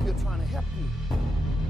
I'm here trying to help you.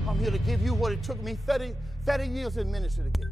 I'm here to give you what it took me 30, 30 years in ministry to get.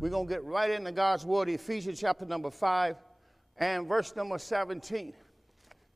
We're going to get right into God's word, Ephesians chapter number 5 and verse number 17.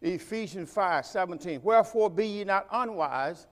Ephesians 5 17. Wherefore be ye not unwise,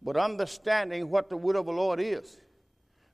but understanding what the will of the Lord is.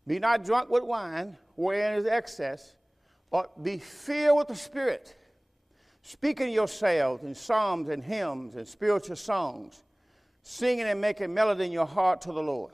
Be not drunk with wine, wherein is excess, but be filled with the Spirit, speaking yourselves in psalms and hymns and spiritual songs, singing and making melody in your heart to the Lord.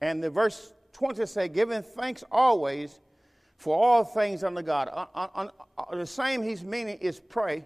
And the verse 20 say, giving thanks always for all things unto God. Uh, the same he's meaning is pray,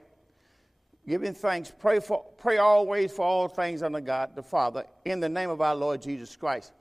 giving thanks, pray, for, pray always for all things unto God the Father in the name of our Lord Jesus Christ.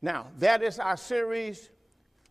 Now, that is our series.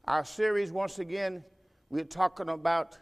Our series, once again, we're talking about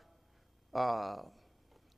uh,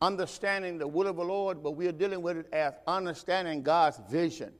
understanding the will of the Lord, but we're dealing with it as understanding God's vision.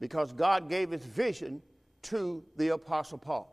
Because God gave his vision to the Apostle Paul.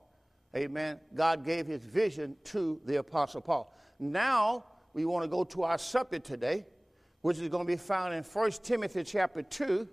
Amen. God gave his vision to the Apostle Paul. Now, we want to go to our subject today, which is going to be found in 1 Timothy chapter 2,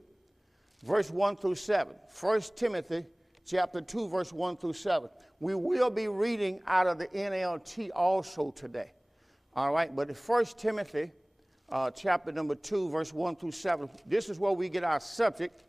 verse 1 through 7. 1 Timothy chapter 2, verse 1 through 7. We will be reading out of the NLT also today. All right, but in 1 Timothy uh, chapter number 2, verse 1 through 7, this is where we get our subject.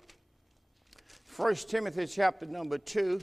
1 Timothy chapter number 2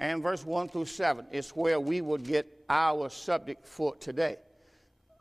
and verse 1 through 7 is where we will get our subject for today.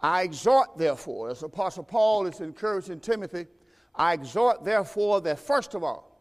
I exhort, therefore, as Apostle Paul is encouraging Timothy, I exhort, therefore, that first of all,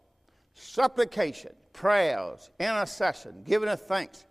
supplication, prayers, intercession, giving of thanks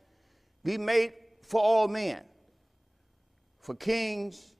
be made for all men, for kings,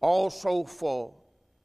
also for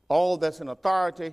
all that's in authority,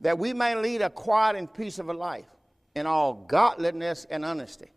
that we may lead a quiet and peaceable life in all godliness and honesty.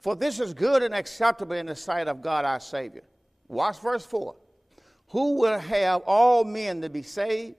For this is good and acceptable in the sight of God our Savior. Watch verse 4. Who will have all men to be saved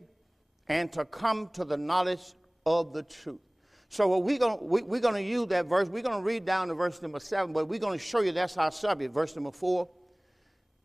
and to come to the knowledge of the truth. So we're going we, we're going to use that verse. We're going to read down to verse number seven, but we're going to show you that's our subject. Verse number four.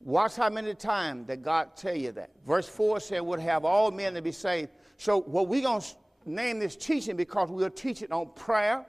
Watch how many times that God tell you that. Verse four said, "Would have all men to be saved." So what we're going to name this teaching because we'll teach it on prayer.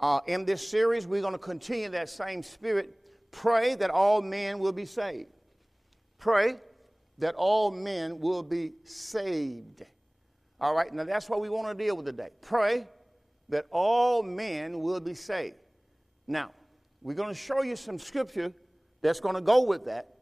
Uh, in this series, we're going to continue that same spirit. Pray that all men will be saved. Pray that all men will be saved. All right, now that's what we want to deal with today. Pray that all men will be saved. Now, we're going to show you some scripture that's going to go with that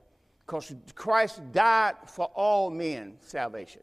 because Christ died for all men salvation.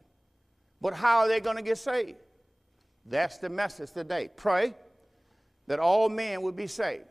But how are they going to get saved? That's the message today. Pray that all men will be saved.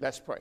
Let's pray.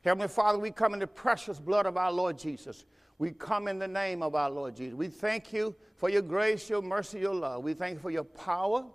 Heavenly Father, we come in the precious blood of our Lord Jesus. We come in the name of our Lord Jesus. We thank you for your grace, your mercy, your love. We thank you for your power.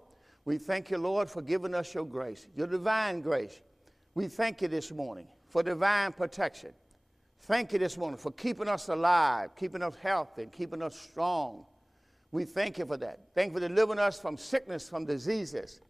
We thank you, Lord, for giving us your grace, your divine grace. We thank you this morning for divine protection. Thank you this morning for keeping us alive, keeping us healthy, and keeping us strong. We thank you for that. Thank you for delivering us from sickness, from diseases.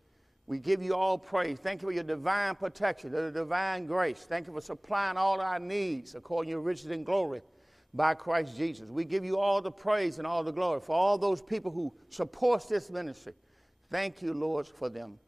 We give you all praise. Thank you for your divine protection, the divine grace. Thank you for supplying all our needs according to your riches and glory by Christ Jesus. We give you all the praise and all the glory for all those people who support this ministry. Thank you, Lord, for them.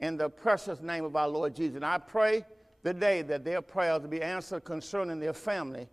In the precious name of our Lord Jesus. And I pray today that their prayers will be answered concerning their family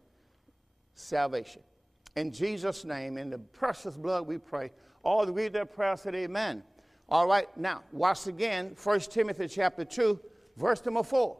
salvation. In Jesus' name, in the precious blood, we pray. All the read their prayers said amen. All right, now, once again, 1 Timothy chapter 2, verse number 4.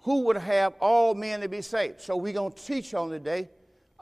Who would have all men to be saved? So we're going to teach on today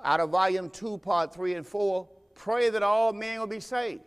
out of volume 2, part 3 and 4. Pray that all men will be saved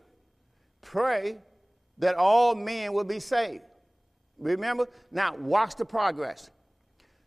pray that all men will be saved. Remember? Now, watch the progress.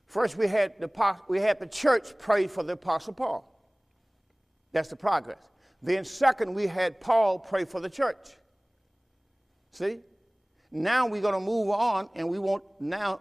First, we had the, we had the church pray for the Apostle Paul. That's the progress. Then, second, we had Paul pray for the church. See? Now we're going to move on, and we want now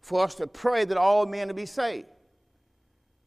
for us to pray that all men to be saved.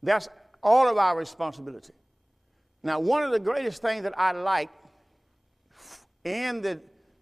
That's all of our responsibility. Now, one of the greatest things that I like in the,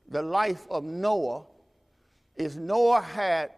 the life of Noah is Noah had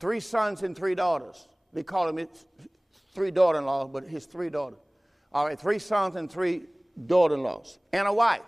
three sons and three daughters. They call him three daughter in laws, but his three daughters. All right, three sons and three daughter in laws, and a wife.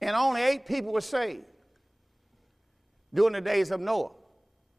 And only eight people were saved during the days of Noah.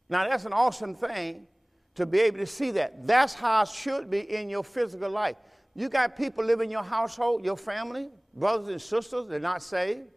Now, that's an awesome thing to be able to see that. That's how it should be in your physical life. You got people living in your household, your family, brothers and sisters, they're not saved.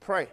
Pray.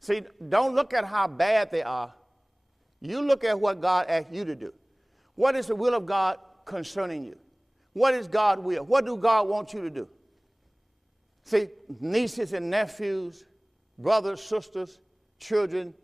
See, don't look at how bad they are. You look at what God asked you to do. What is the will of God concerning you? What is God's will? What do God want you to do? See, nieces and nephews, brothers, sisters, children,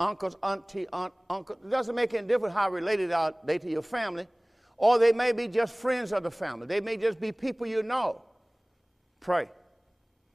uncles, auntie, aunt, uncle. It doesn't make any difference how related they are they to your family. Or they may be just friends of the family. They may just be people you know. Pray.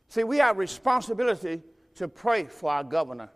See, we have responsibility to pray for our governor,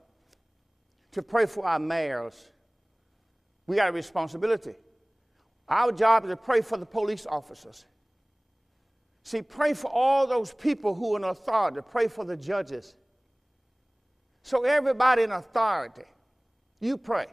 to pray for our mayors. We got a responsibility. Our job is to pray for the police officers. See, pray for all those people who are in authority, pray for the judges. So, everybody in authority, you pray.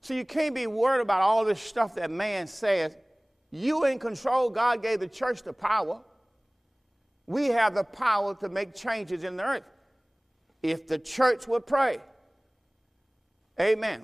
So, you can't be worried about all this stuff that man says. You in control. God gave the church the power. We have the power to make changes in the earth. If the church would pray. Amen.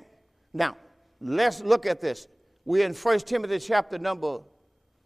Now, let's look at this. We're in 1 Timothy chapter number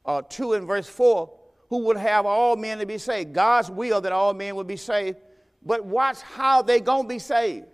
uh, 2 and verse 4. Who would have all men to be saved? God's will that all men would be saved but watch how they're going to be saved.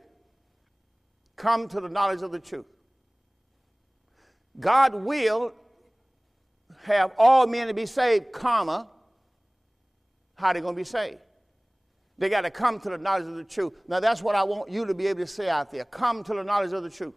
Come to the knowledge of the truth. God will have all men to be saved, comma, how they're going to be saved. They got to come to the knowledge of the truth. Now, that's what I want you to be able to say out there. Come to the knowledge of the truth.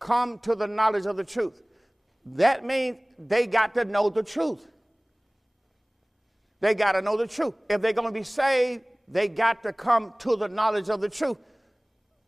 Come to the knowledge of the truth. That means they got to know the truth. They got to know the truth. If they're going to be saved, they got to come to the knowledge of the truth.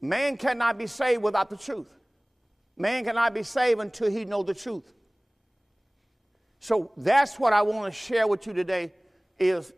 Man cannot be saved without the truth. Man cannot be saved until he know the truth. So that's what I want to share with you today is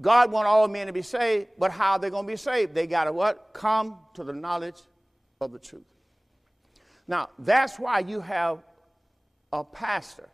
God want all men to be saved, but how they going to be saved? They got to what? Come to the knowledge of the truth. Now, that's why you have a pastor.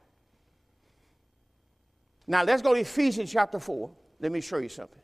Now, let's go to Ephesians chapter 4. Let me show you something.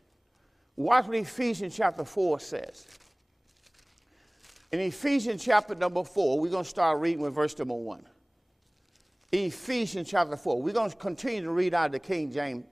Watch what Ephesians chapter 4 says. In Ephesians chapter number 4, we're going to start reading with verse number 1. Ephesians chapter 4. We're going to continue to read out of the King James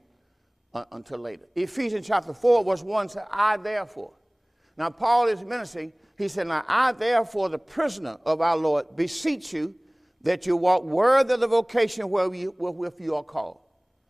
uh, until later. Ephesians chapter 4, verse 1 says, I therefore. Now, Paul is ministering. He said, Now, I therefore, the prisoner of our Lord, beseech you that you walk worthy of the vocation wherewith you are called.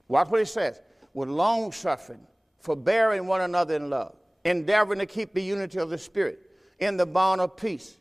Watch what he says. With long suffering forbearing one another in love, endeavoring to keep the unity of the Spirit in the bond of peace.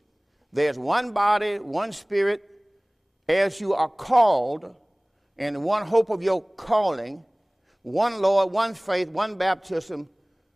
There's one body, one Spirit, as you are called, and one hope of your calling, one Lord, one faith, one baptism,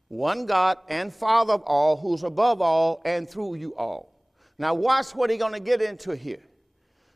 one God and Father of all, who's above all and through you all. Now, watch what he's going to get into here.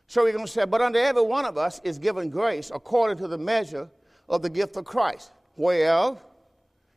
So he's going to say, But unto every one of us is given grace according to the measure of the gift of Christ, whereof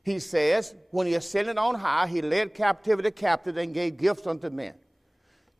he says, when he ascended on high, he led captivity captive and gave gifts unto men.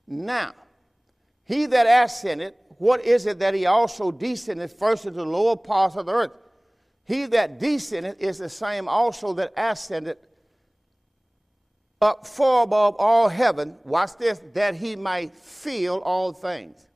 Now, he that ascended, what is it that he also descended first into the lower parts of the earth? He that descended is the same also that ascended up far above all heaven, watch this, that he might fill all things,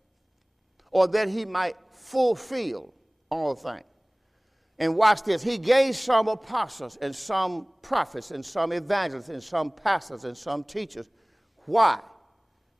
or that he might fulfill all things. And watch this. He gave some apostles and some prophets and some evangelists and some pastors and some teachers. Why?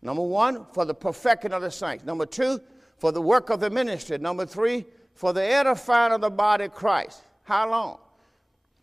Number one, for the perfecting of the saints. Number two, for the work of the ministry. Number three, for the edifying of the body of Christ. How long?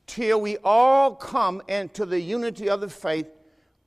Till we all come into the unity of the faith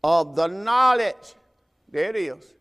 of the knowledge. There it is.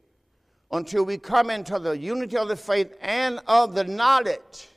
Until we come into the unity of the faith and of the knowledge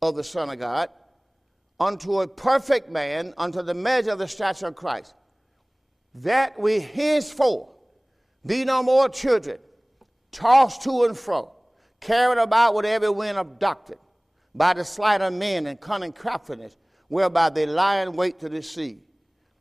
of the Son of God unto a perfect man, unto the measure of the stature of Christ, that we henceforth be no more children, tossed to and fro, carried about with every wind of doctrine, by the sleight of men and cunning craftiness, whereby they lie in wait to deceive.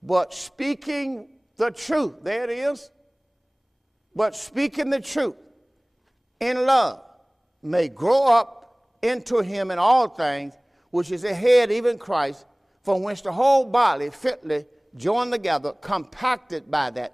But speaking the truth, there it is, but speaking the truth in love may grow up into him in all things which is ahead, even Christ, from which the whole body fitly joined together, compacted by that,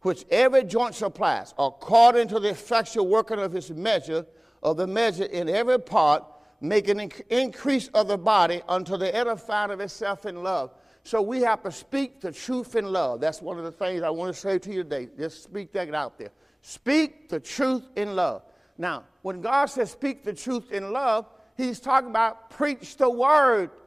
which every joint supplies, according to the effectual working of his measure, of the measure in every part, making an increase of the body unto the edifying of itself in love. So we have to speak the truth in love. That's one of the things I want to say to you today. Just speak that out there. Speak the truth in love. Now, when God says speak the truth in love, he's talking about preach the word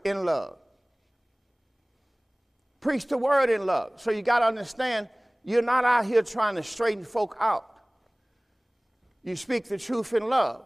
in love. Preach the word in love. So you got to understand, you're not out here trying to straighten folk out. You speak the truth in love.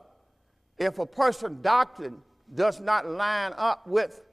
If a person's doctrine does not line up with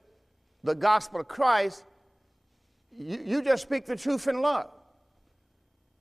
the gospel of Christ, you, you just speak the truth in love.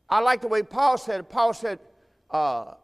I like the way Paul said. it. Paul said, uh,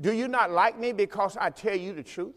Do you not like me because I tell you the truth?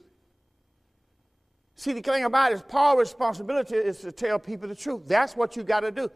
See, the thing about it is, Paul's responsibility is to tell people the truth. That's what you got to do.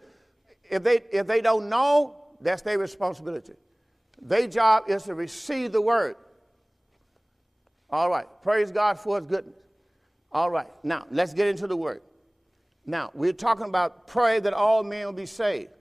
If they, if they don't know, that's their responsibility. Their job is to receive the word. All right. Praise God for his goodness. All right. Now, let's get into the word. Now, we're talking about pray that all men will be saved.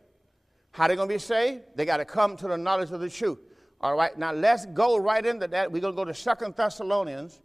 How they going to be saved? They got to come to the knowledge of the truth. All right, now let's go right into that. We're going to go to Second Thessalonians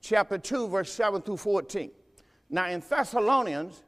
chapter 2, verse 7 through 14. Now, in Thessalonians,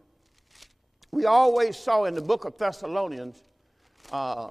we always saw in the book of Thessalonians uh,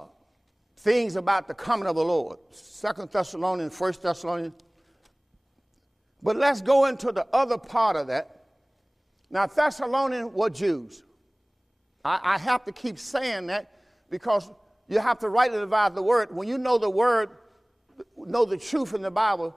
things about the coming of the Lord. Second Thessalonians, First Thessalonians. But let's go into the other part of that. Now, Thessalonians were Jews. I, I have to keep saying that because you have to rightly divide the word. When you know the word, know the truth in the Bible,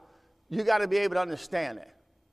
you got to be able to understand it.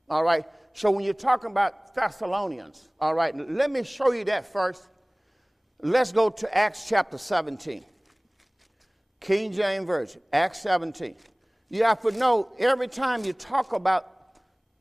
All right? So when you're talking about Thessalonians, all right, let me show you that first. Let's go to Acts chapter 17. King James Version, Acts 17. You have to know every time you talk about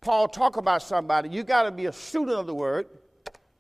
Paul talk about somebody, you got to be a student of the word.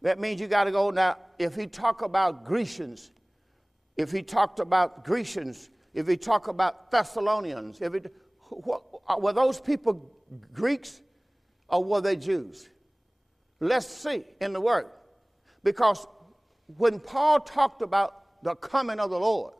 That means you got to go now. If he talk about Grecians, if he talked about Grecians, if he talk about Thessalonians, if it, uh, were those people Greeks or were they Jews? Let's see in the Word. Because when Paul talked about the coming of the Lord,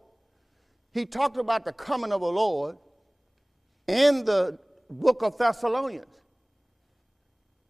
he talked about the coming of the Lord in the book of Thessalonians.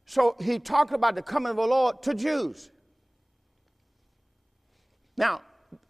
So he talked about the coming of the Lord to Jews. Now,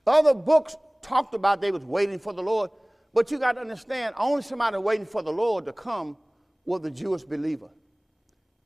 other books talked about they was waiting for the Lord, but you got to understand, only somebody waiting for the Lord to come was the Jewish believer,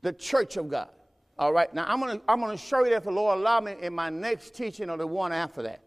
the church of God. All right, now I'm going to I'm gonna show you that if the Lord allow me in my next teaching or the one after that.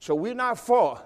So we're not far.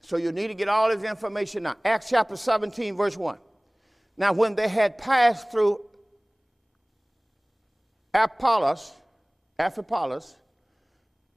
So you need to get all this information now. Acts chapter 17, verse 1. Now, when they had passed through Apollos, Amphipolis,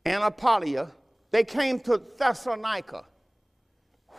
and Apollonia, they came to Thessalonica,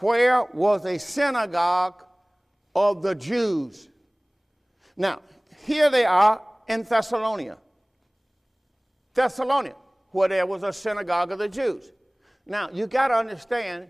where was a synagogue of the Jews. Now, here they are in Thessalonica. Thessalonica, where there was a synagogue of the Jews. Now, you got to understand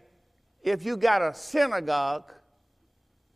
if you got a synagogue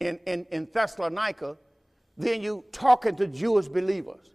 in, in, in Thessalonica, then you talking to Jewish believers.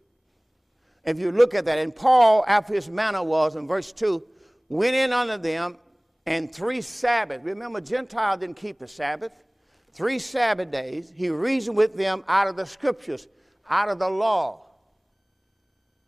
If you look at that, and Paul, after his manner was in verse 2, went in unto them, and three Sabbaths. Remember, Gentile didn't keep the Sabbath. Three Sabbath days, he reasoned with them out of the scriptures, out of the law.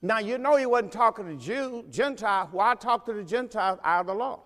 Now, you know he wasn't talking to Jew, Gentile. Why talk to the Gentiles out of the law?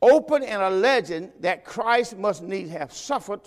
Open and alleging that Christ must need have suffered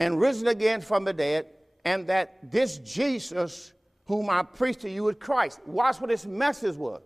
and risen again from the dead, and that this Jesus, whom I preach to you, is Christ. Watch what his message was.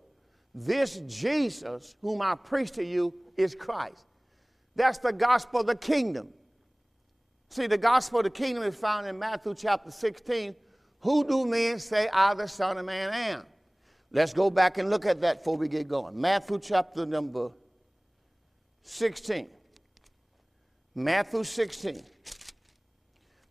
This Jesus, whom I preach to you, is Christ. That's the gospel of the kingdom. See, the gospel of the kingdom is found in Matthew chapter 16. Who do men say I, the Son of Man, am? Let's go back and look at that before we get going. Matthew chapter number 16. Matthew 16.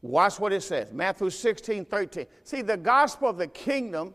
Watch what it says. Matthew 16, 13. See, the gospel of the kingdom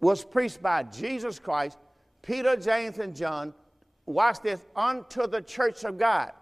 was preached by Jesus Christ Peter, James, and John, watch this, unto the church of God,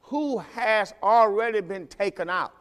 who has already been taken out.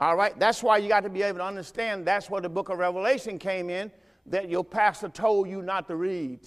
All right, that's why you got to be able to understand that's where the book of Revelation came in. that your pastor told you not to read.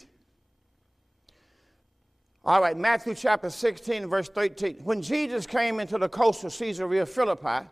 All right, Matthew chapter 16, verse 13. When Jesus came into the coast of Caesarea Philippi,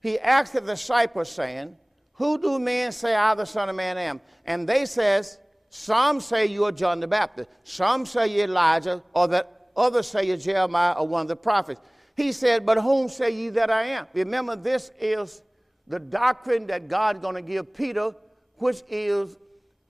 he asked the disciples, saying, Who do men say I, the Son of Man, am? And they says, Some say you are John the Baptist, some say you Elijah, or that others say you are Jeremiah or one of the prophets. He said, But whom say ye that I am? Remember, this is the doctrine that God's going to give Peter, which is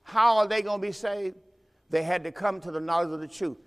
how are they going to be saved? They had to come to the knowledge of the truth.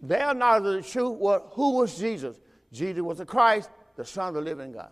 Their knowledge of the truth was who was Jesus? Jesus was the Christ, the Son of the living God.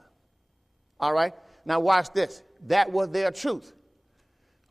All right? Now, watch this. That was their truth.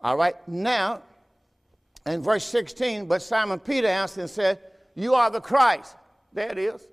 All right? Now, in verse 16, but Simon Peter answered and said, You are the Christ. There it is.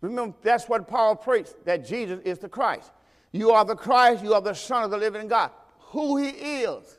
Remember, that's what Paul preached, that Jesus is the Christ. You are the Christ, you are the Son of the living God. Who he is.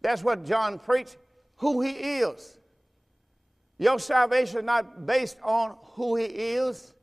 That's what John preached who he is. Your salvation is not based on who he is.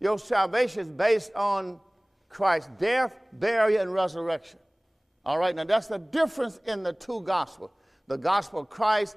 Your salvation is based on Christ's death, burial, and resurrection. All right, now that's the difference in the two gospels the gospel of Christ,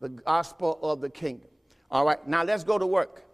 the gospel of the kingdom. All right, now let's go to work.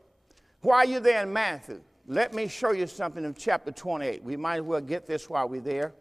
Why are you there in Matthew? Let me show you something in chapter 28. We might as well get this while we're there.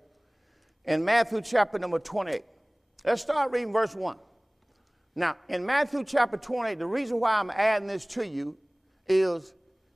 In Matthew chapter number 28, let's start reading verse 1. Now, in Matthew chapter 28, the reason why I'm adding this to you is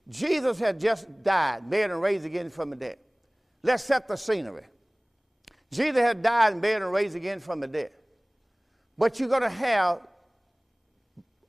Jesus had just died, buried, and raised again from the dead. Let's set the scenery. Jesus had died and buried and raised again from the dead. But you're going to have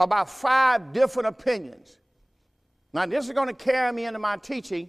about five different opinions. Now, this is going to carry me into my teaching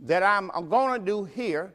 that I'm, I'm going to do here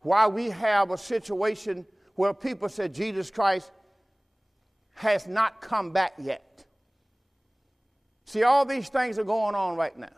why we have a situation where people say Jesus Christ has not come back yet. See, all these things are going on right now.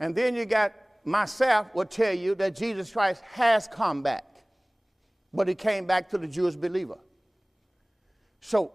And then you got myself will tell you that Jesus Christ has come back, but he came back to the Jewish believer. So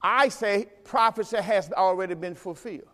I say prophecy has already been fulfilled.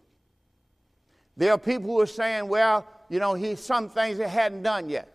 There are people who are saying, well, you know, he some things he hadn't done yet.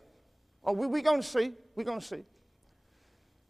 Oh, we're we going to see. We're going to see.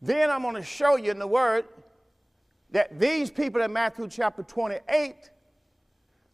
Then I'm going to show you in the Word that these people in Matthew chapter 28,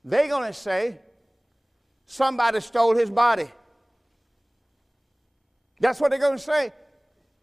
they're going to say, somebody stole his body. That's what they're going to say.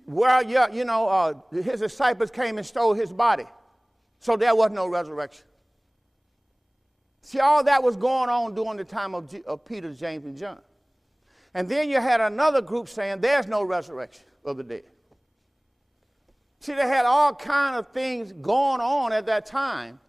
Well, yeah, you know, uh, his disciples came and stole his body. So there was no resurrection. See, all that was going on during the time of, G- of Peter, James, and John. And then you had another group saying there's no resurrection of the dead. See, they had all kind of things going on at that time.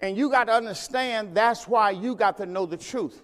And you got to understand that's why you got to know the truth.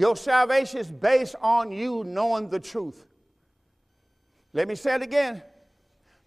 Your salvation is based on you knowing the truth. Let me say it again.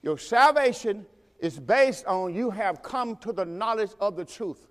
Your salvation is based on you have come to the knowledge of the truth.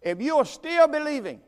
If you are still believing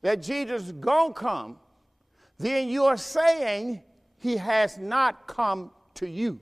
that Jesus is going to come, then you are saying he has not come to you.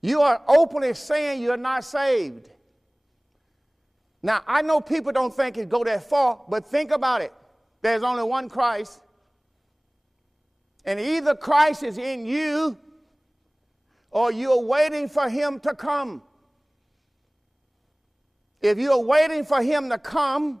You are openly saying you're not saved. Now, I know people don't think it go that far, but think about it. There's only one Christ. And either Christ is in you or you're waiting for him to come. If you're waiting for him to come,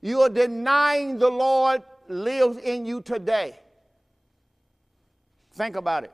you are denying the Lord lives in you today. Think about it.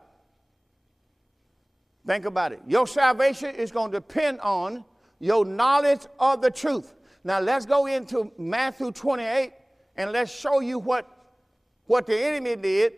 Think about it. Your salvation is going to depend on your knowledge of the truth. Now let's go into Matthew 28 and let's show you what, what the enemy did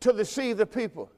to deceive the people.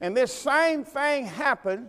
And this same thing happened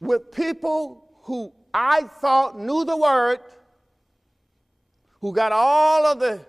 with people who I thought knew the word, who got all of the,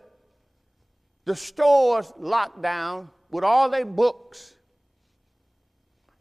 the stores locked down with all their books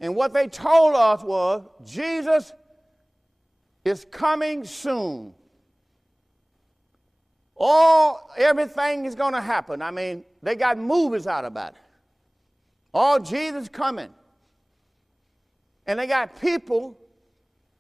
and what they told us was Jesus is coming soon. All everything is going to happen. I mean, they got movies out about it. All Jesus coming. And they got people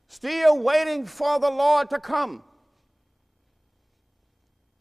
still waiting for the Lord to come.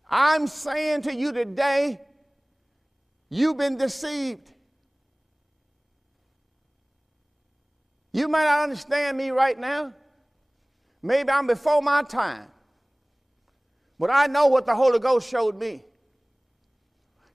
I'm saying to you today, you've been deceived. You may not understand me right now. Maybe I'm before my time. But I know what the Holy Ghost showed me.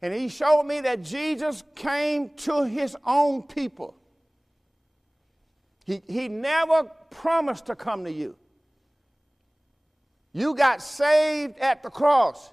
And he showed me that Jesus came to his own people. He, he never promised to come to you. You got saved at the cross.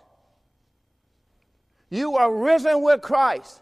You are risen with Christ.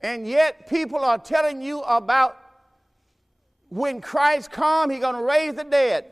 And yet people are telling you about when Christ come, he's going to raise the dead.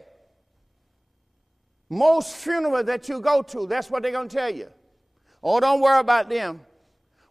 Most funerals that you go to, that's what they're going to tell you. Oh, don't worry about them.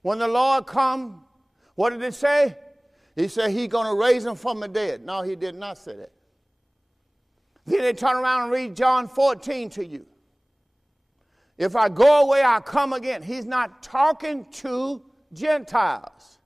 When the Lord come, what did it say? He said he's going to raise them from the dead. No, he did not say that. Then they turn around and read John 14 to you. If I go away, I'll come again. He's not talking to Gentiles.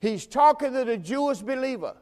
He's talking to the Jewish believer.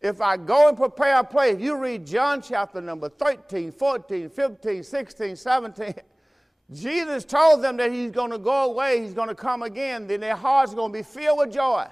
If I go and prepare a place, if you read John chapter number 13, 14, 15, 16, 17, Jesus told them that he's going to go away, he's going to come again, then their hearts are going to be filled with joy.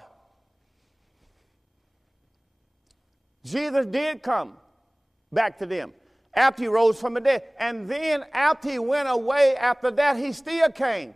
Jesus did come back to them after he rose from the dead. And then after he went away, after that, he still came.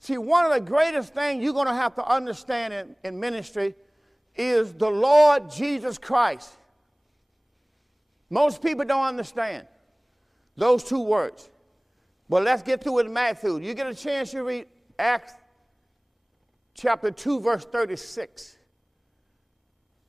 See, one of the greatest things you're going to have to understand in, in ministry is the Lord Jesus Christ. Most people don't understand those two words. But let's get through with Matthew. You get a chance, you read Acts chapter 2, verse 36.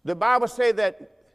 The Bible says that,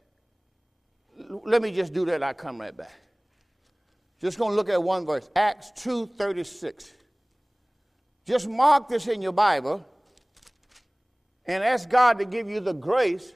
let me just do that, I'll come right back. Just going to look at one verse, Acts 2, 36. Just mark this in your Bible and ask God to give you the grace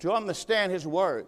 to understand His Word.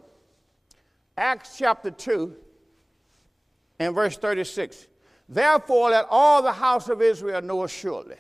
Acts chapter 2 and verse 36. Therefore, let all the house of Israel know surely.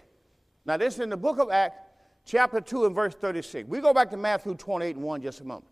Now, this is in the book of Acts, chapter 2 and verse 36. We go back to Matthew 28 and 1 just a moment.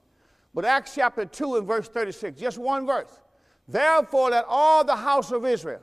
But Acts chapter 2 and verse 36, just one verse. Therefore, let all the house of Israel,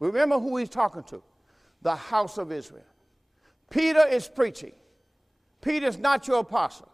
remember who he's talking to, the house of Israel. Peter is preaching. Peter's not your apostle.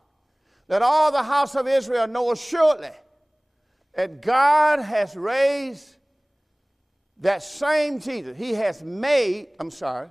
Let all the house of Israel know assuredly that God has raised that same Jesus. He has made, I'm sorry,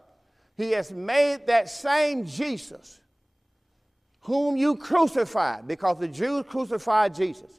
he has made that same Jesus whom you crucified, because the Jews crucified Jesus.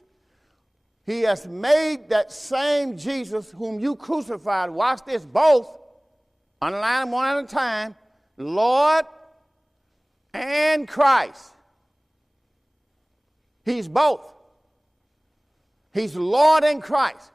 He has made that same Jesus whom you crucified, watch this, both, underline them one at a time, Lord and Christ. He's both. He's Lord and Christ.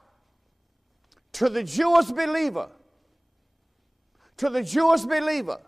To the Jewish believer, to the Jewish believer,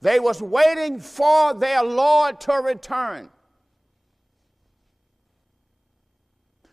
they was waiting for their Lord to return.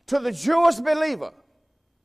To the Jewish believer,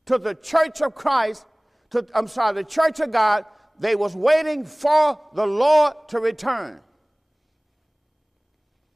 to the church of Christ, to, I'm sorry, the church of God, they was waiting for the Lord to return.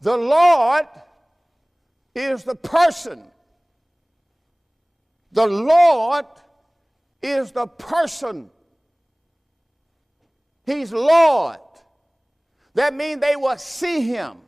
The Lord is the person. The Lord is the person. He's Lord. That means they will see him.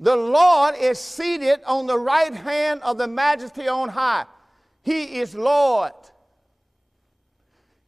The Lord is seated on the right hand of the majesty on high. He is Lord.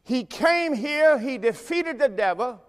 He came here, he defeated the devil,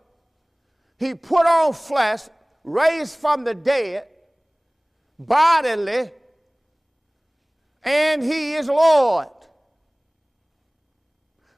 he put on flesh, raised from the dead, bodily, and he is Lord.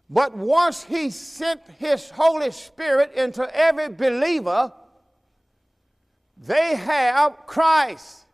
But once he sent his Holy Spirit into every believer, they have Christ.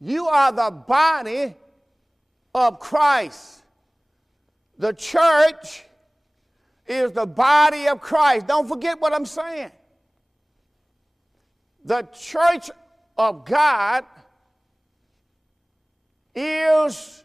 You are the body of Christ. The church is the body of Christ. Don't forget what I'm saying. The church of God is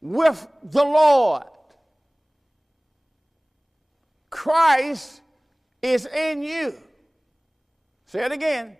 with the Lord. Christ is in you. Say it again.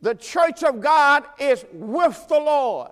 The church of God is with the Lord.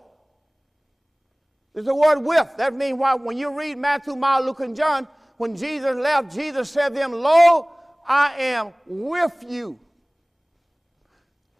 There's the word with. That means why when you read Matthew, Mark, Luke, and John, when Jesus left, Jesus said to them, Lo, I am with you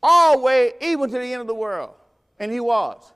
always, even to the end of the world. And he was.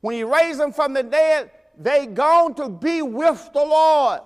When he raised them from the dead, they gone to be with the Lord.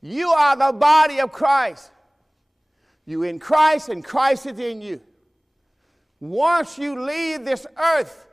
You are the body of Christ. You in Christ, and Christ is in you. Once you leave this earth,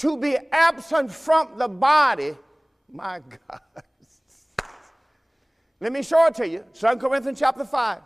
to be absent from the body, my God. Let me show it to you. 2 Corinthians chapter 5.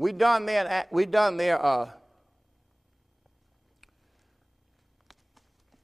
We done there, we done there, uh,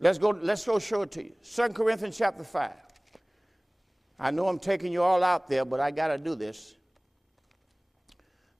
let's go, let's go show it to you. 2 Corinthians chapter 5. I know I'm taking you all out there, but I got to do this.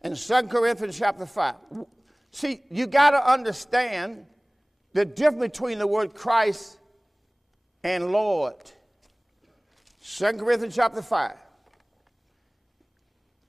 In 2 Corinthians chapter 5. See, you got to understand the difference between the word Christ and Lord. 2 Corinthians chapter 5.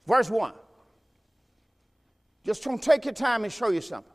Verse 1. Just don't take your time and show you something.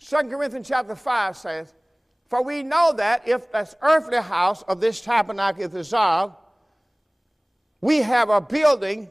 2 Corinthians chapter 5 says, For we know that if this earthly house of this tabernacle is dissolved, we have a building.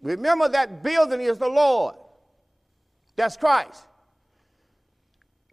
Remember that building is the Lord. That's Christ.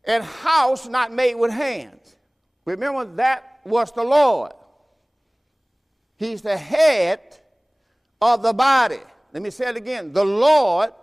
And house not made with hands. Remember that was the Lord. He's the head of the body. Let me say it again. The Lord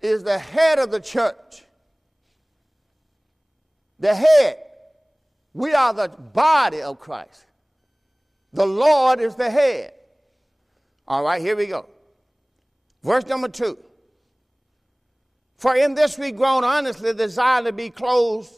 is the head of the church. The head. We are the body of Christ. The Lord is the head. All right, here we go. Verse number two. For in this we groan honestly, desire to be clothed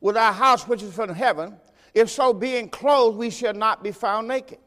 with our house which is from heaven. If so, being clothed, we shall not be found naked.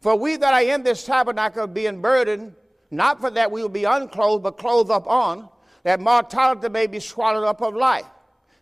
For we that are in this tabernacle being burdened not for that we will be unclothed, but clothed up on, that mortality may be swallowed up of life.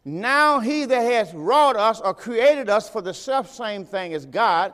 Now he that has wrought us or created us for the self same thing as God,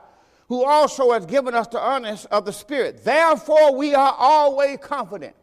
who also has given us the earnest of the Spirit. Therefore we are always confident,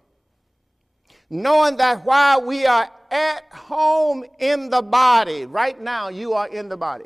knowing that while we are at home in the body, right now you are in the body.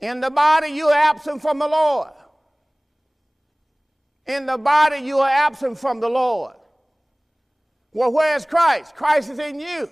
In the body, you are absent from the Lord. In the body, you are absent from the Lord. Well, where's Christ? Christ is in you.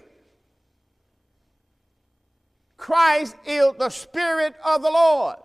Christ is the Spirit of the Lord.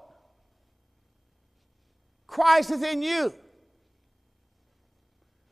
Christ is in you.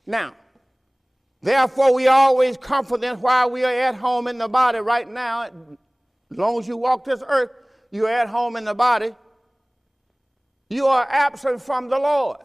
Now, therefore, we always confident while we are at home in the body right now. As long as you walk this earth, you're at home in the body. You are absent from the Lord.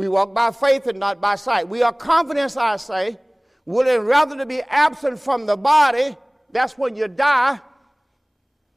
We walk by faith and not by sight. We are confident, I say, willing rather to be absent from the body, that's when you die,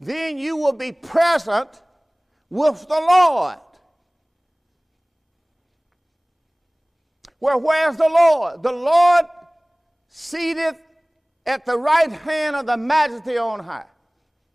then you will be present with the Lord. Well, where's the Lord? The Lord seated at the right hand of the majesty on high.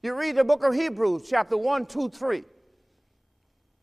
You read the book of Hebrews, chapter 1, 2, 3.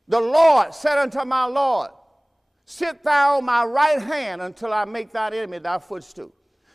The Lord said unto my Lord, Sit thou on my right hand until I make thy enemy thy footstool.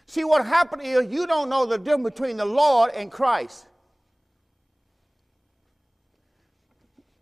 See, what happened is you don't know the difference between the Lord and Christ.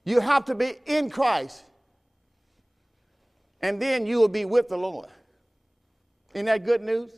You have to be in Christ, and then you will be with the Lord. Isn't that good news?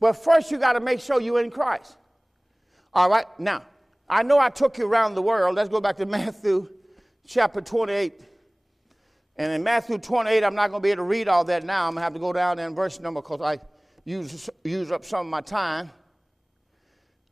But first, you got to make sure you're in Christ. All right, now, I know I took you around the world. Let's go back to Matthew chapter 28 and in Matthew 28, I'm not going to be able to read all that now. I'm going to have to go down there in verse number because I use, use up some of my time.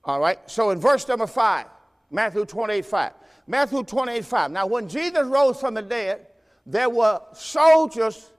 All right. So in verse number 5, Matthew 28, 5. Matthew 28, 5. Now, when Jesus rose from the dead, there were soldiers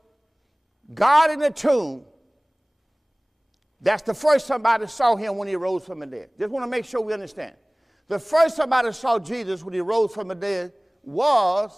guarding the tomb. That's the first somebody saw him when he rose from the dead. Just want to make sure we understand. The first somebody saw Jesus when he rose from the dead was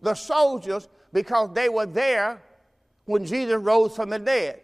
the soldiers because they were there when Jesus rose from the dead.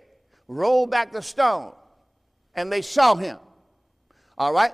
Rolled back the stone and they saw him. All right?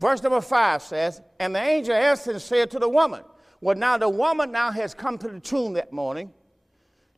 Verse number five says, And the angel answered and said to the woman, Well, now the woman now has come to the tomb that morning,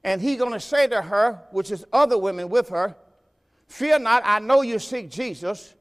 and he's going to say to her, which is other women with her, Fear not, I know you seek Jesus,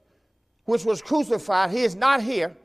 which was crucified. He is not here.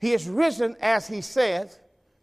He is risen as he says.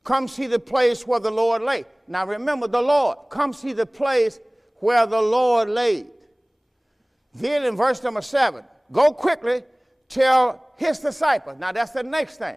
Come see the place where the Lord lay. Now remember the Lord. Come see the place where the Lord laid. Then in verse number seven, go quickly, tell his disciples. Now that's the next thing.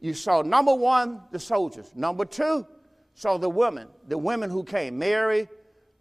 You saw number one, the soldiers. Number two, saw the women, the women who came, Mary,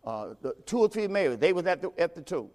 uh, the two or three Mary. They was at the, at the tomb.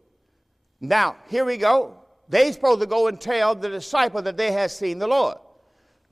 Now, here we go. They supposed to go and tell the disciple that they had seen the Lord.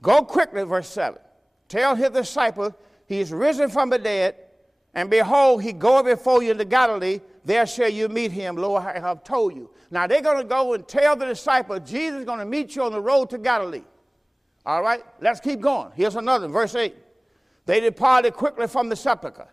Go quickly, verse 7. Tell his disciple he is risen from the dead, and behold, he goeth before you into Galilee. There shall you meet him. Lo, I have told you. Now they're going to go and tell the disciple Jesus is going to meet you on the road to Galilee. All right, let's keep going. Here's another, verse 8. They departed quickly from the sepulchre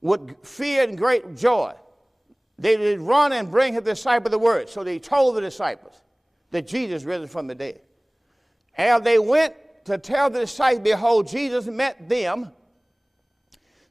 with fear and great joy. They did run and bring his disciple the word. So they told the disciples that Jesus risen from the dead. And they went to tell the disciples, behold, Jesus met them,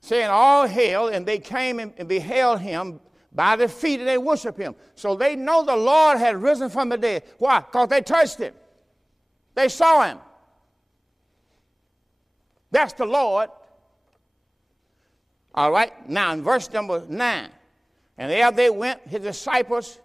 saying, All hail, and they came and beheld him by the feet and they worship him. So they know the Lord had risen from the dead. Why? Because they touched him. They saw him. That's the Lord. All right, now in verse number 9. And there they went, his disciples,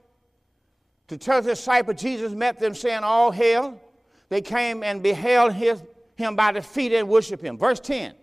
to tell the disciples, Jesus met them, saying, All hail. They came and beheld his, him by the feet and worshiped him. Verse 10.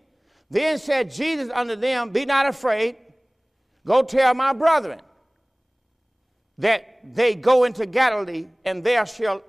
Then said Jesus unto them, Be not afraid. Go tell my brethren that they go into Galilee, and there shall,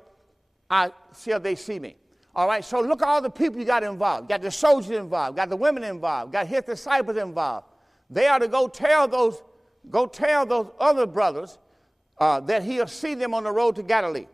I, shall they see me. All right, so look at all the people you got involved. Got the soldiers involved, got the women involved, got his disciples involved. They are to go tell those, go tell those other brothers uh, that he'll see them on the road to Galilee.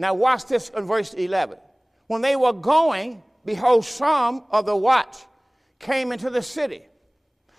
Now watch this in verse 11. When they were going, behold, some of the watch came into the city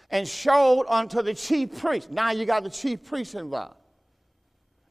and showed unto the chief priest. Now you got the chief priest involved.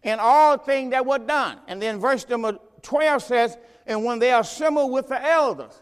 And all things that were done. And then verse number 12 says, and when they assembled with the elders.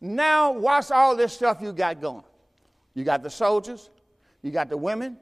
Now watch all this stuff you got going. You got the soldiers, you got the women.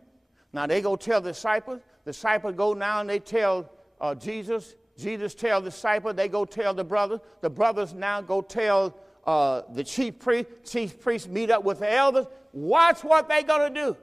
Now they go tell the disciples. The disciples go now and they tell uh, Jesus. Jesus tell the disciple, They go tell the brothers. The brothers now go tell uh, the chief priest. Chief priest meet up with the elders. Watch what they're going to do.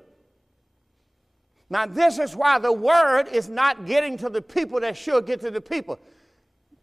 Now, this is why the word is not getting to the people that should get to the people.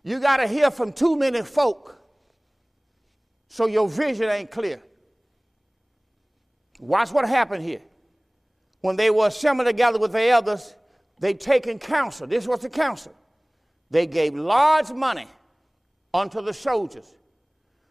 You got to hear from too many folk so your vision ain't clear. Watch what happened here. When they were assembled together with the elders, they taken counsel. This was the counsel. They gave large money unto the soldiers.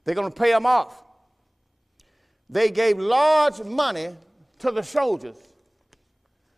They're going to pay them off they gave large money to the soldiers.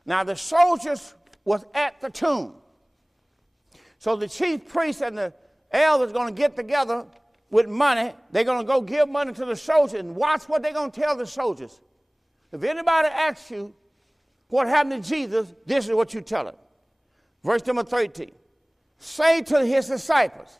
Now the soldiers was at the tomb. So the chief priest and the elders going to get together with money. They're going to go give money to the soldiers and watch what they're going to tell the soldiers. If anybody asks you what happened to Jesus, this is what you tell them. Verse number 13. Say to his disciples,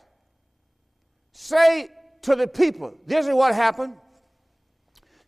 say to the people, this is what happened.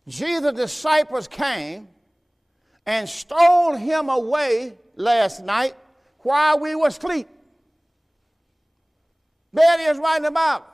Jesus' disciples came and stole him away last night while we were asleep. There is the Bible.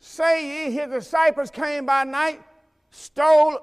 Say ye, his disciples came by night, stole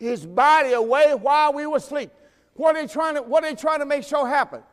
his body away while we were asleep. What are they trying to, what are they trying to make sure happen?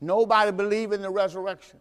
Nobody believe in the resurrection.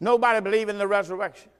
Nobody believe in the resurrection.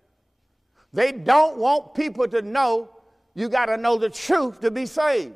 They don't want people to know you got to know the truth to be saved.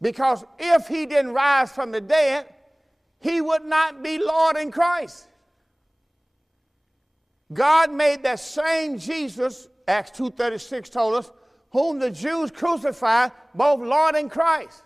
Because if he didn't rise from the dead, he would not be Lord in Christ. God made that same Jesus, Acts 2.36 told us, whom the Jews crucified, both Lord and Christ.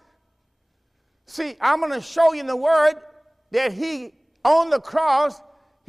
See, I'm going to show you in the Word that he, on the cross,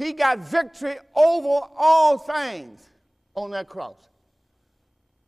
he got victory over all things on that cross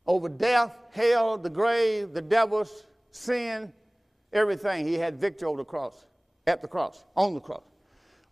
over death, hell, the grave, the devils, sin, everything. He had victory over the cross, at the cross, on the cross.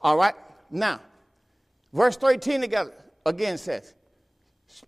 All right? Now, verse 13 together again says,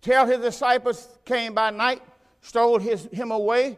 Tell his disciples came by night, stole his, him away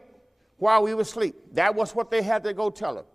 while we were asleep. That was what they had to go tell him.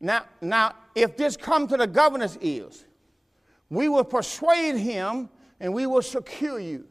Now, now, if this come to the governor's ears, we will persuade him and we will secure you.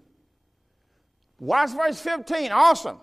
Watch verse 15. Awesome.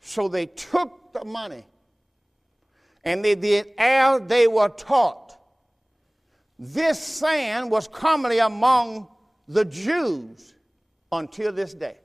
So they took the money and they did as they were taught. This saying was commonly among the Jews until this day.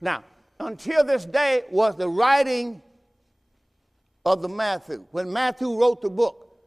Now, until this day was the writing of the Matthew. When Matthew wrote the book,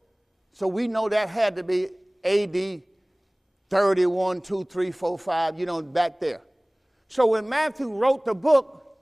so we know that had to be AD 31, 2, 3, 4, 5, you know, back there. So when Matthew wrote the book,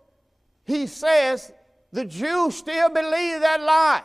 he says the Jews still believe that lie.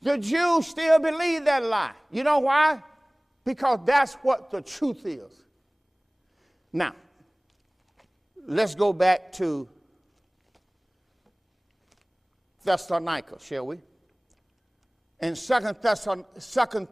The Jews still believe that lie. You know why? Because that's what the truth is. Now, let's go back to Thessalonica, shall we? In Second, Thessalon- Second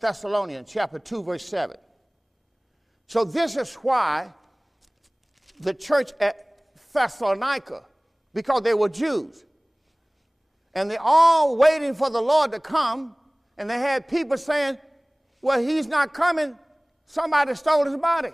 Thessalonians chapter 2, verse 7. So this is why the church at Thessalonica, because they were Jews, and they're all waiting for the Lord to come, and they had people saying, Well, he's not coming, somebody stole his body.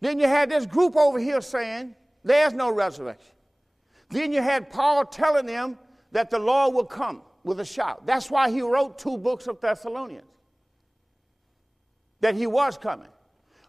Then you had this group over here saying, There's no resurrection. Then you had Paul telling them that the Lord will come with a shout. That's why he wrote two books of Thessalonians, that he was coming.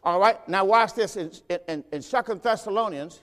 All right, now watch this in, in, in 2 Thessalonians.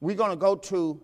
We're going to go to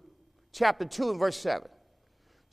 chapter 2 and verse 7.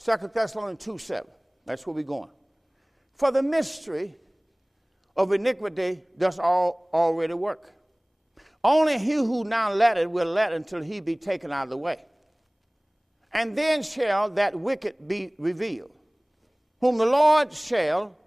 2 Thessalonians 2 7. That's where we're going. For the mystery of iniquity does all already work. Only he who now letteth will let until he be taken out of the way. And then shall that wicked be revealed, whom the Lord shall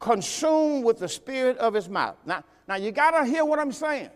consume with the spirit of his mouth. Now, now you got to hear what I'm saying.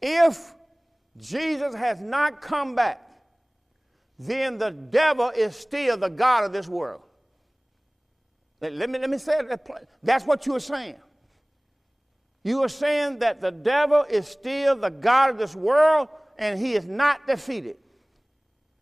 If Jesus has not come back, then the devil is still the God of this world. Let me, let me say it. That's what you are saying. You are saying that the devil is still the God of this world and he is not defeated.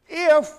If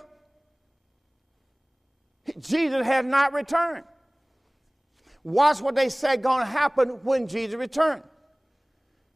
Jesus has not returned. Watch what they say going to happen when Jesus returns.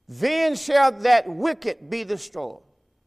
Then shall that wicked be destroyed,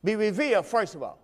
be revealed, first of all.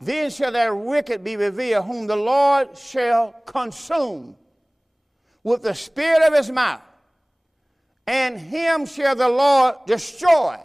Then shall that wicked be revealed, whom the Lord shall consume with the spirit of his mouth and him shall the Lord destroy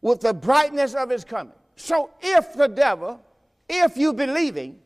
with the brightness of his coming. So if the devil, if you believing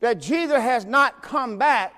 that Jesus has not come back,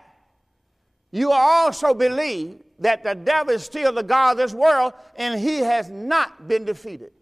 you also believe that the devil is still the God of this world and he has not been defeated.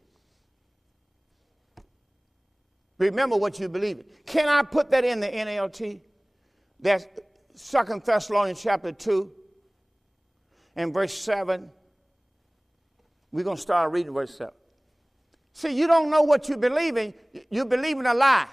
Remember what you believe in. Can I put that in the NLT? That's Second Thessalonians chapter 2 and verse 7. We're going to start reading verse 7. See, you don't know what you believe in. You believe in a lie.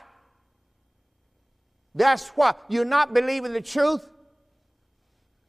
That's why you're not believing the truth.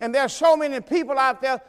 And there's so many people out there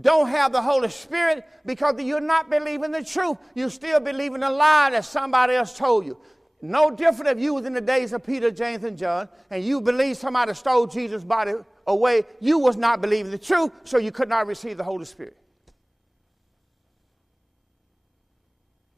don't have the Holy Spirit because you're not believing the truth. You're still believing a lie that somebody else told you. No different if you was in the days of Peter, James, and John, and you believe somebody stole Jesus' body away. You was not believing the truth, so you could not receive the Holy Spirit.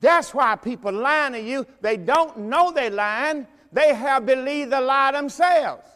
That's why people lying to you. They don't know they're lying. They have believed the lie themselves.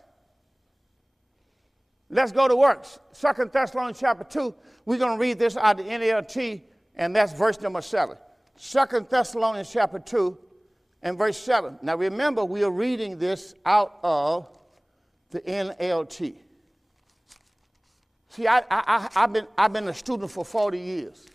Let's go to works. Second Thessalonians chapter 2. We're going to read this out of the NLT, and that's verse number 7. Second Thessalonians chapter 2 and verse 7. Now remember, we are reading this out of the NLT. See, I, I, I, have been, I've been a student for 40 years,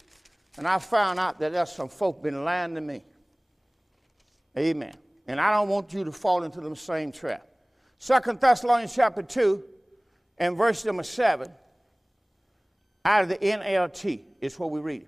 and I found out that there's some folk been lying to me. Amen. And I don't want you to fall into the same trap. Second Thessalonians chapter 2 and verse number 7 out of the NLT is what we read.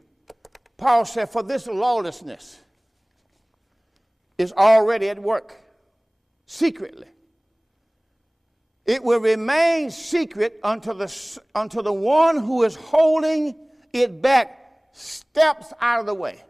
Paul said, For this lawlessness is already at work secretly. It will remain secret until the, until the one who is holding it back steps out of the way.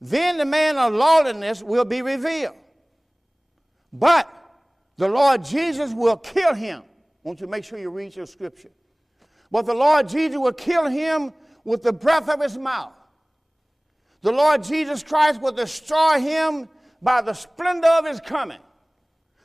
Then the man of lawlessness will be revealed. But the Lord Jesus will kill him. I want you make sure you read your scripture. But the Lord Jesus will kill him with the breath of his mouth. The Lord Jesus Christ will destroy him by the splendor of his coming.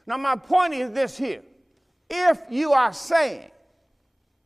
Now, my point is this here. If you are saying,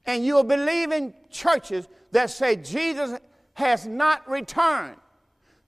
and you're believing churches that say Jesus has not returned,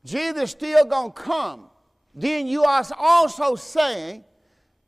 Jesus still gonna come, then you are also saying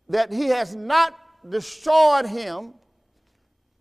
that he has not destroyed him.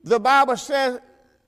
The Bible says,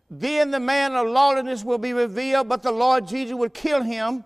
then the man of lawlessness will be revealed, but the Lord Jesus will kill him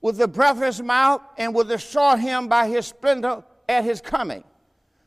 with the breath of his mouth and will destroy him by his splendor at his coming.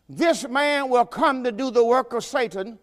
This man will come to do the work of Satan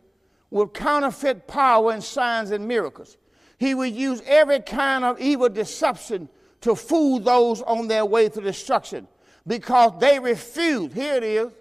with counterfeit power and signs and miracles. He will use every kind of evil deception to fool those on their way to destruction because they refuse, here it is,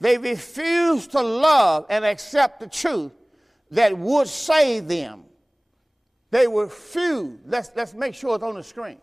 they refuse to love and accept the truth that would save them. They refuse, let's, let's make sure it's on the screen.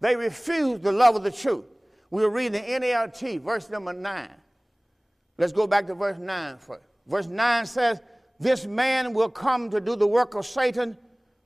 They refuse the love of the truth. We'll read the NLT, verse number 9. Let's go back to verse 9 first. Verse 9 says, This man will come to do the work of Satan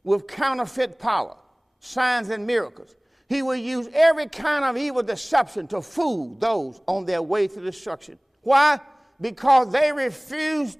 with counterfeit power, signs, and miracles. He will use every kind of evil deception to fool those on their way to destruction. Why? Because they refuse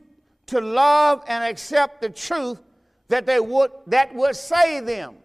to love and accept the truth that they would that would save them.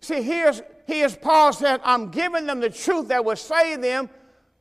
See, here's here's Paul said, I'm giving them the truth that will save them,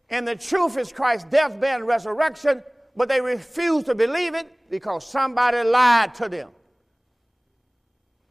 and the truth is Christ's death, burial, and resurrection, but they refuse to believe it because somebody lied to them.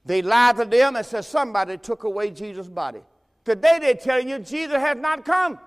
They lied to them and said somebody took away Jesus' body. Today they're telling you Jesus has not come.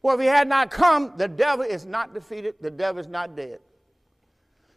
Well, if he had not come, the devil is not defeated, the devil is not dead.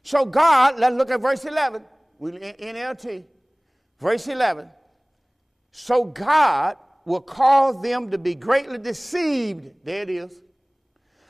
So God, let's look at verse 11. We NLT. Verse 11. So God will cause them to be greatly deceived. There it is.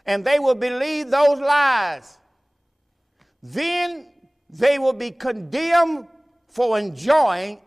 And they will believe those lies. Then they will be condemned for enjoying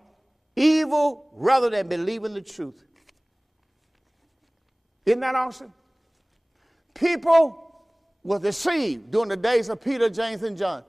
evil rather than believing the truth. Isn't that awesome? People were deceived during the days of Peter, James, and John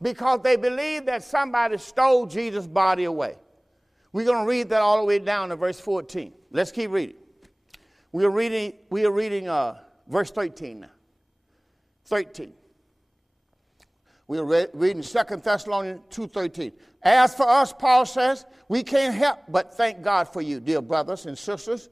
because they believed that somebody stole Jesus' body away. We're going to read that all the way down to verse 14. Let's keep reading. We are reading, we are reading uh, verse 13 now. 13. We are re- reading 2 Thessalonians 2.13. As for us, Paul says, we can't help but thank God for you, dear brothers and sisters,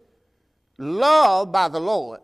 loved by the Lord.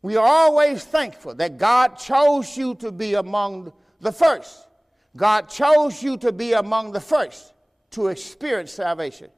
We are always thankful that God chose you to be among the first. God chose you to be among the first to experience salvation,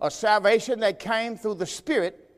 a salvation that came through the Spirit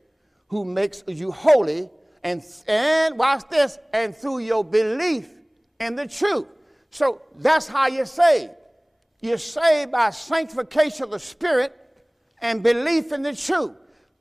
who makes you holy, and, and watch this, and through your belief in the truth. So that's how you're saved. You're saved by sanctification of the Spirit and belief in the truth.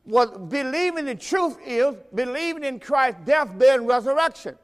What believing the truth is believing in Christ's death, burial, and resurrection.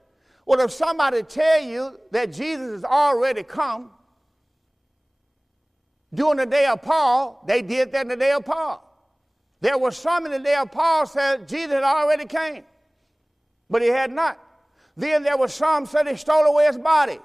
Well, if somebody tell you that Jesus has already come, during the day of Paul, they did that in the day of Paul. There were some in the day of Paul said Jesus had already came, but he had not. Then there were some said he stole away his body.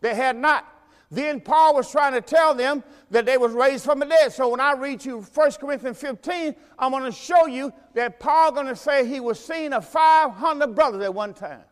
They had not. Then Paul was trying to tell them that they was raised from the dead. So when I read you 1 Corinthians 15, I'm going to show you that Paul going to say he was seen of 500 brothers at one time.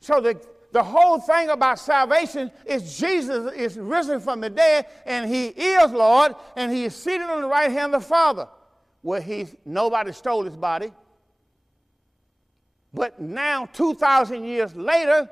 So the, the whole thing about salvation is Jesus is risen from the dead, and he is Lord, and he is seated on the right hand of the Father, where he nobody stole his body. But now, 2,000 years later,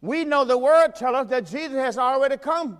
we know the word tells us that Jesus has already come.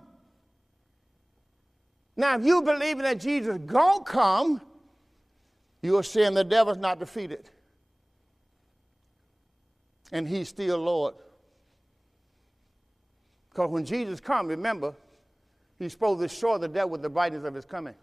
Now, if you believe that Jesus gonna come, you are saying the devil's not defeated. And he's still Lord. Because when Jesus come, remember, he's supposed to destroy the devil with the brightness of his coming.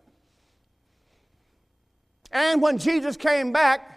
And when Jesus came back,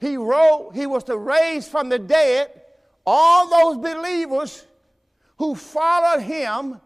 he wrote, he was to raise from the dead all those believers who followed him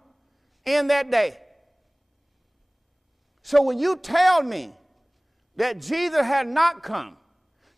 in that day. So when you tell me that Jesus had not come,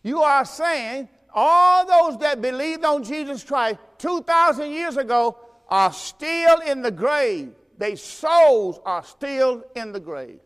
you are saying all those that believed on Jesus Christ 2,000 years ago are still in the grave. Their souls are still in the grave.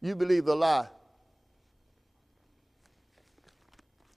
You believe the lie.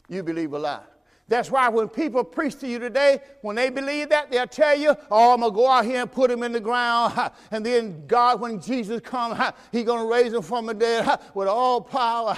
You believe a lie. That's why when people preach to you today, when they believe that, they'll tell you, oh, I'm going to go out here and put him in the ground. And then God, when Jesus comes, he's going to raise him from the dead with all power.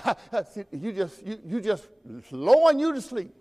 You just, you, you just lowering you to sleep.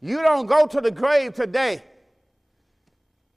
You don't go to the grave today.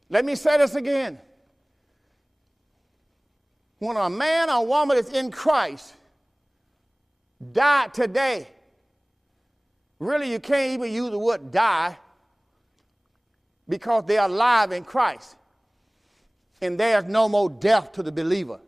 Let me say this again. When a man or woman is in Christ, died today, really you can't even use the word die because they are alive in Christ. And there's no more death to the believer.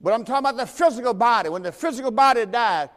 But I'm talking about the physical body. When the physical body dies,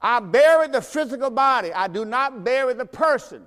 I bury the physical body. I do not bury the person.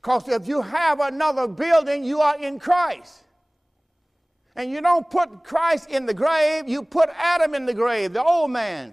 Because if you have another building, you are in Christ. And you don't put Christ in the grave, you put Adam in the grave, the old man.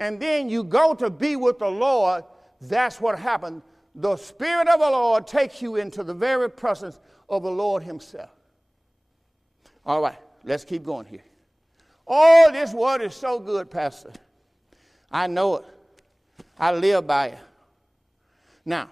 And then you go to be with the Lord. That's what happened. The Spirit of the Lord takes you into the very presence of the Lord Himself. All right, let's keep going here. Oh, this word is so good, Pastor. I know it. I live by it. Now,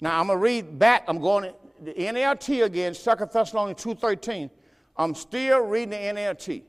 now I'm gonna read back. I'm going the NLT again, 2 Thessalonians 2.13. I'm still reading the NLT.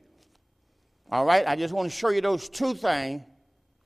All right, I just want to show you those two things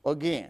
again.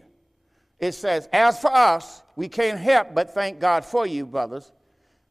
It says, As for us, we can't help but thank God for you, brothers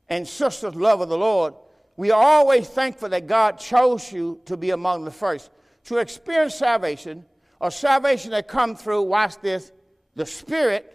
and sisters, love of the Lord. We are always thankful that God chose you to be among the first to experience salvation, or salvation that come through, watch this, the Spirit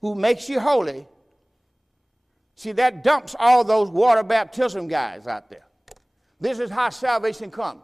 who makes you holy See, that dumps all those water baptism guys out there. This is how salvation comes.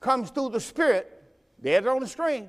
Comes through the Spirit, there's on the screen,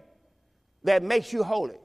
that makes you holy.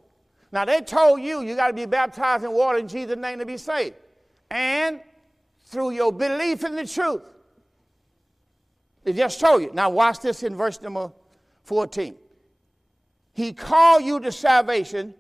Now, they told you you got to be baptized in water in Jesus' name to be saved. And through your belief in the truth. They just told you. Now, watch this in verse number 14. He called you to salvation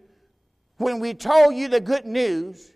when we told you the good news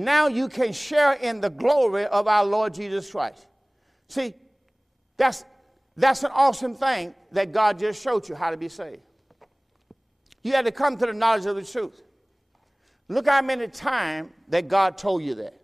now you can share in the glory of our Lord Jesus Christ. See, that's, that's an awesome thing that God just showed you how to be saved. You had to come to the knowledge of the truth. Look how many times that God told you that.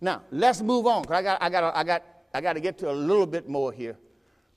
Now, let's move on, because I got, I, got, I, got, I got to get to a little bit more here.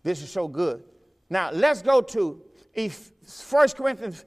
This is so good. Now, let's go to 1 Corinthians.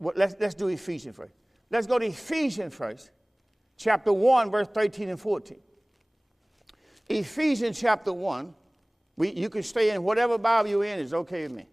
Let's, let's do Ephesians first. Let's go to Ephesians first chapter 1, verse 13 and 14. Ephesians chapter 1, we, you can stay in whatever Bible you're in, it's okay with me.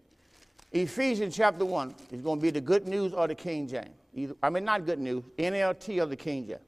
Ephesians chapter 1 is going to be the good news or the King James. Either, I mean, not good news, NLT or the King James.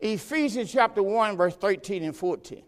Ephesians chapter 1, verse 13 and 14.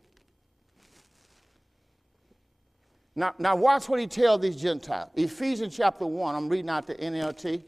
Now, now watch what he tells these Gentiles. Ephesians chapter 1, I'm reading out the NLT.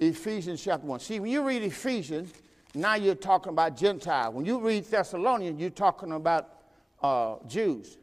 Ephesians chapter 1. See, when you read Ephesians, now you're talking about Gentiles. When you read Thessalonians, you're talking about uh, Jews.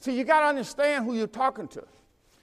See, you got to understand who you're talking to.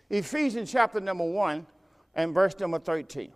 Ephesians chapter number 1 and verse number 13.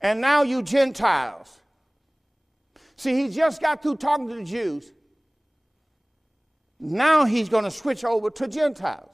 And now you Gentiles. See, he just got through talking to the Jews. Now he's going to switch over to Gentiles.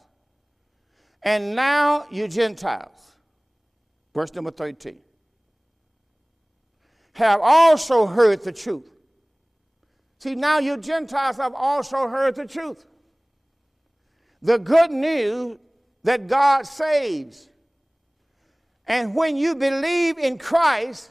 And now you Gentiles. Verse number 13. Have also heard the truth. See, now you Gentiles have also heard the truth. The good news that God saves. And when you believe in Christ,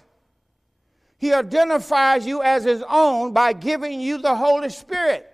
He identifies you as His own by giving you the Holy Spirit,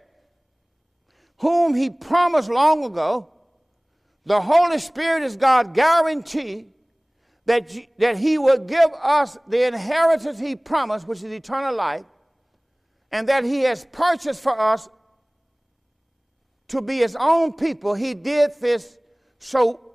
whom He promised long ago. The Holy Spirit is God's guarantee that, that he will give us the inheritance he promised, which is eternal life, and that he has purchased for us to be his own people. He did this so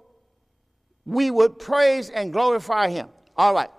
we would praise and glorify him. All right,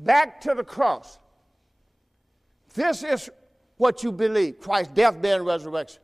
back to the cross. This is what you believe Christ's death, burial, and resurrection.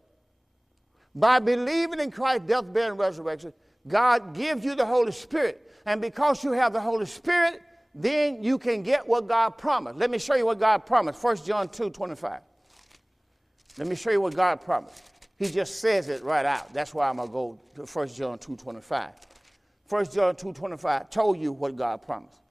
By believing in Christ's death, burial, and resurrection, God gives you the Holy Spirit and because you have the Holy Spirit, then you can get what God promised. Let me show you what God promised. 1 John 2 25. Let me show you what God promised. He just says it right out. That's why I'm going to go to 1 John 2.25. 1 John 2.25 told you what God promised.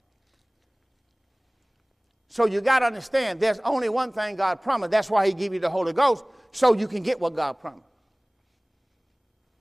So you got to understand there's only one thing God promised. That's why he gave you the Holy Ghost, so you can get what God promised.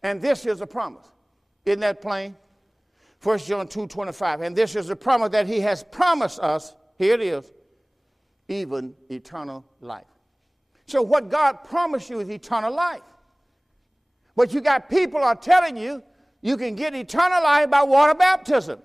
And this is a promise. Isn't that plain? 1 John 2 25. And this is a promise that he has promised us. Here it is even eternal life. So, what God promised you is eternal life. But you got people are telling you you can get eternal life by water baptism.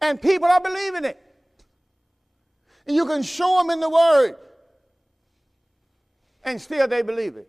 And people are believing it. And you can show them in the Word, and still they believe it.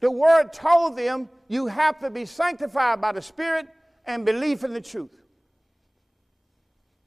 The Word told them you have to be sanctified by the Spirit and belief in the truth.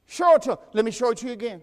Show it to Let me show it to you again.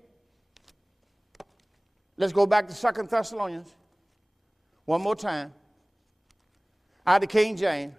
Let's go back to Second Thessalonians. One more time. Out of King James.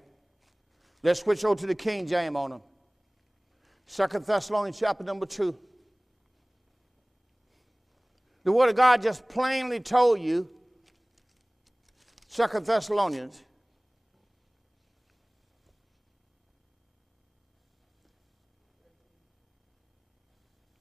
Let's switch over to the King James on them. Second Thessalonians chapter number 2. The Word of God just plainly told you, Second Thessalonians,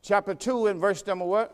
chapter 2 and verse number what?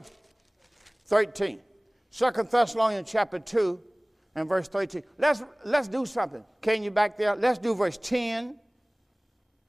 13. Second Thessalonians chapter 2 and verse 13. Let's, let's do something. Can you back there? Let's do verse 10,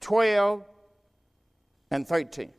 12, and 13.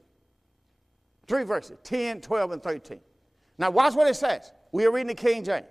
Three verses 10, 12, and 13. Now, watch what it says. We are reading the King James.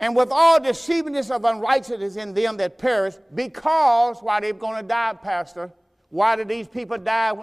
And with all deceivingness of unrighteousness in them that perish, because why they're going to die, Pastor? Why did these people die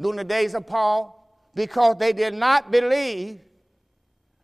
during the days of Paul? Because they did not believe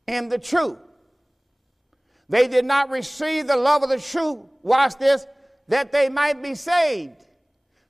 in the truth. They did not receive the love of the truth. Watch this, that they might be saved.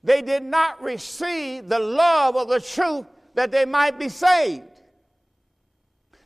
They did not receive the love of the truth that they might be saved.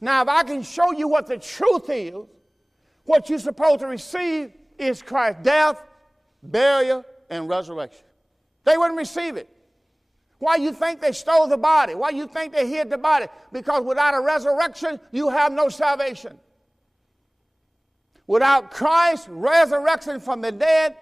Now, if I can show you what the truth is, what you're supposed to receive is Christ's death, burial, and resurrection. They wouldn't receive it. Why you think they stole the body? Why you think they hid the body? Because without a resurrection, you have no salvation. Without Christ's resurrection from the dead,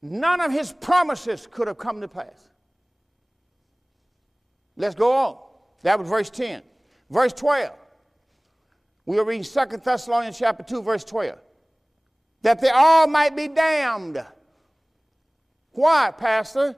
none of his promises could have come to pass. Let's go on. That was verse 10. Verse 12. We are reading 2 Thessalonians chapter 2, verse 12. That they all might be damned. Why, Pastor?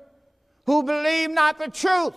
Who believe not the truth.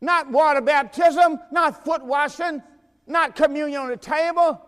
Not water baptism, not foot washing, not communion on the table.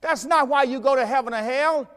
That's not why you go to heaven or hell.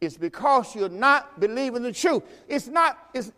It's because you're not believing the truth. It's not, it's,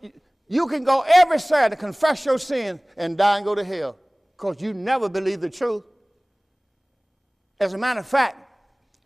you can go every Saturday, confess your sins, and die and go to hell because you never believe the truth. As a matter of fact,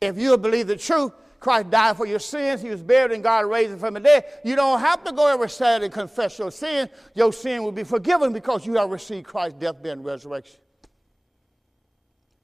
if you believe the truth, Christ died for your sins, He was buried, and God raised Him from the dead. You don't have to go every Saturday and confess your sin. Your sin will be forgiven because you have received Christ's death, burial, and resurrection.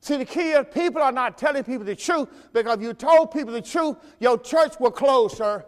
See, the key is people are not telling people the truth because if you told people the truth, your church will close, sir.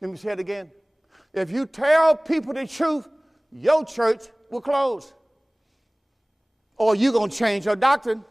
Let me say it again. If you tell people the truth, your church will close. Or you're going to change your doctrine.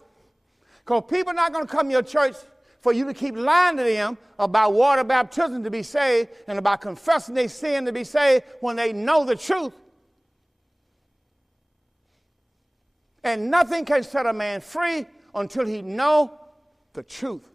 Because people are not going to come to your church for you to keep lying to them about water baptism to be saved and about confessing their sin to be saved when they know the truth. And nothing can set a man free until he know the truth.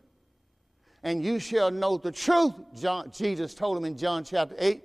And you shall know the truth, John, Jesus told him in John chapter 8,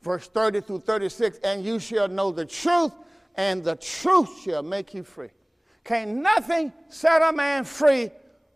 verse 30 through 36, and you shall know the truth, and the truth shall make you free. Can nothing set a man free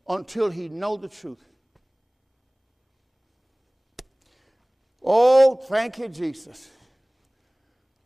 until he know the truth. Oh, thank you, Jesus.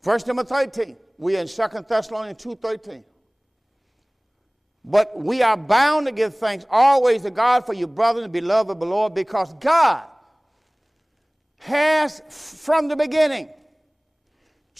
Verse number 13. We in 2 Thessalonians 2.13. But we are bound to give thanks always to God for you, brothers and beloved beloved because God has from the beginning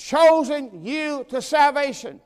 chosen you to salvation.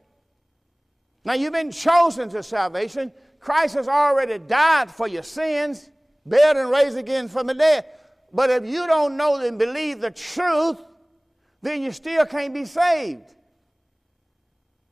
Now you've been chosen to salvation. Christ has already died for your sins, buried and raised again from the dead. But if you don't know and believe the truth, then you still can't be saved.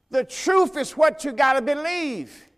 The truth is what you got to believe.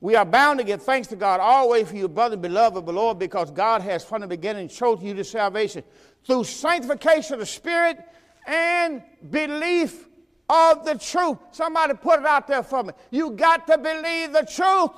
We are bound to give thanks to God always for your brother, beloved the Lord, because God has from the beginning chosen you to salvation through sanctification of the Spirit and belief of the truth. Somebody put it out there for me. You got to believe the truth.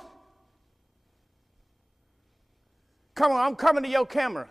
Come on, I'm coming to your camera.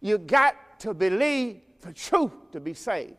You got to believe the truth to be saved.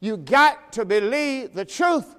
You got to believe the truth.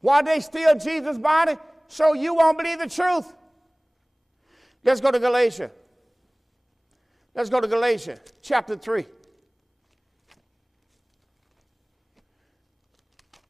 Why they steal Jesus' body? So you won't believe the truth. Let's go to Galatia. Let's go to Galatia chapter 3.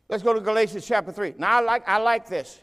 Let's go to Galatians chapter 3. Now I like I like this.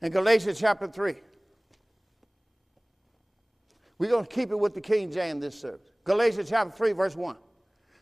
In Galatians chapter 3. We're going to keep it with the King James this service. Galatians chapter 3, verse 1.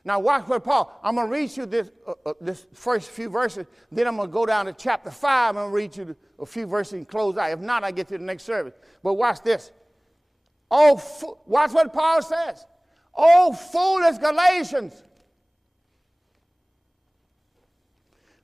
Now, watch what Paul, I'm going to read you this, uh, uh, this first few verses, then I'm going to go down to chapter 5 and read you a few verses and close out. If not, I get to the next service. But watch this. Oh, fo- watch what Paul says. Oh, foolish Galatians,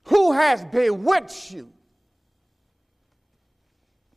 who has bewitched you?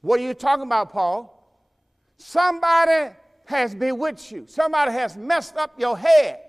What are you talking about, Paul? Somebody has bewitched you. Somebody has messed up your head.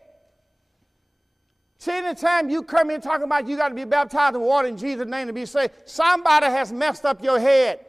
See, anytime you come in talking about you got to be baptized in water in Jesus' name to be saved, somebody has messed up your head.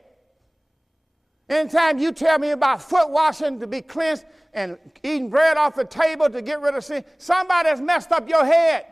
Anytime you tell me about foot washing to be cleansed and eating bread off the table to get rid of sin, somebody has messed up your head.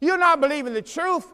You're not believing the truth.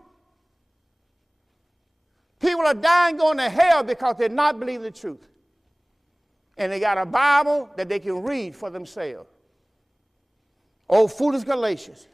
People are dying going to hell because they're not believing the truth. And they got a Bible that they can read for themselves. Oh, foolish Galatians.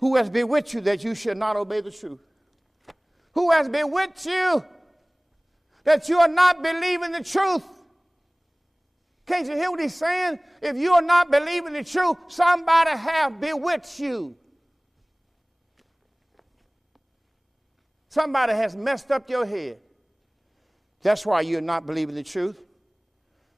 Who has bewitched you that you should not obey the truth? Who has bewitched you that you are not believing the truth? Can't you hear what he's saying? If you are not believing the truth, somebody have bewitched you. Somebody has messed up your head. That's why you're not believing the truth.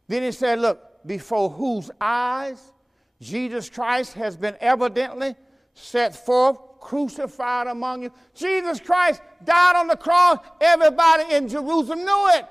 Then he said, Look, before whose eyes Jesus Christ has been evidently set forth, crucified among you. Jesus Christ died on the cross. Everybody in Jerusalem knew it.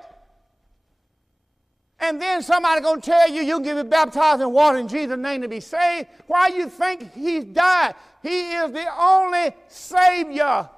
And then somebody gonna tell you you can get baptized in water in Jesus' name to be saved. Why you think he died? He is the only Savior.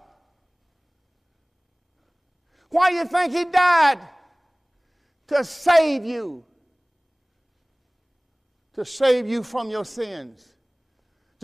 Why you think he died? To save you. To save you from your sins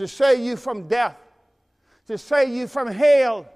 to save you from death, to save you from hell.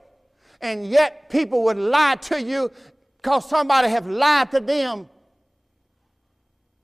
And yet people would lie to you because somebody have lied to them.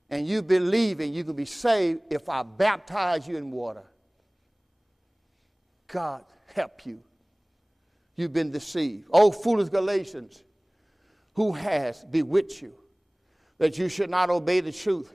And you believe and you can be saved if I baptize you in water. God help you. You've been deceived. Oh, foolish Galatians, who has bewitched you that you should not obey the truth,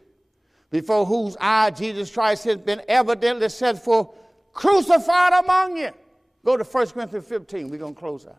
before whose eye Jesus Christ has been evidently set for crucified among you. Go to 1 Corinthians 15. We're going to close out.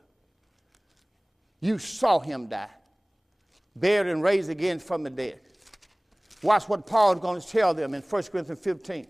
You saw him die, buried and raised again from the dead. Watch what Paul is going to tell them in 1 Corinthians 15.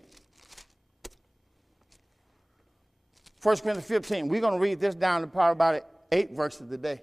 1 Corinthians 15. We're going to read this down to probably about eight verses today.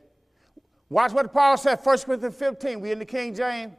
Watch what Paul said, 1 Corinthians 15. We in the King James.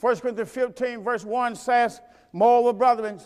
1 Corinthians 15, verse 1 says, Moreover, brethren,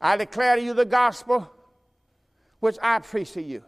I declare to you the gospel which I preach to you,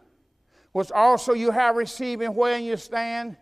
which also you have received and wherein you stand,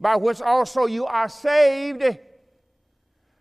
by which also you are saved,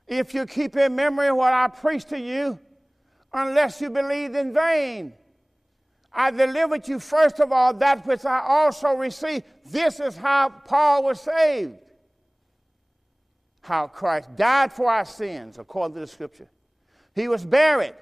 if you keep in memory what I preach to you, unless you believe in vain. I delivered you first of all that which I also received. This is how Paul was saved. How Christ died for our sins, according to the scripture. He was buried.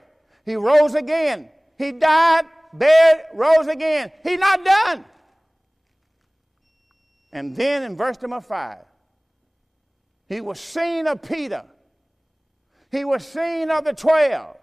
He rose again. He died, buried, rose again. He's not done. And then in verse number five, he was seen of Peter. He was seen of the twelve.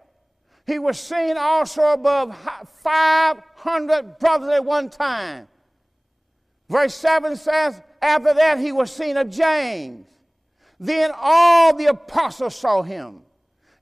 He was seen also above 500 brothers at one time. Verse 7 says, after that, he was seen of James. Then all the apostles saw him.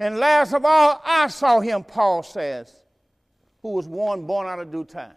And last of all, I saw him, Paul says, who was one born out of due time.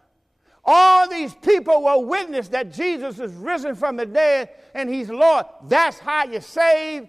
All these people were witness that Jesus is risen from the dead and he's Lord. That's how you're saved.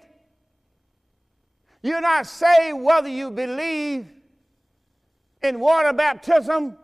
You're not saved whether you believe in water baptism.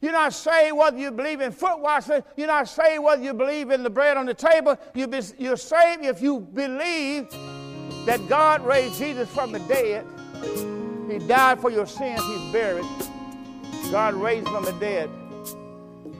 You're not saved whether you believe in foot washing. You're not saved whether you believe in the bread on the table. You're saved if you believe that God raised Jesus from the dead. He died for your sins. He's buried. God raised from the dead.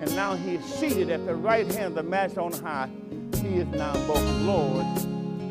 And now he is seated at the right hand of the Master on high. He is now both Lord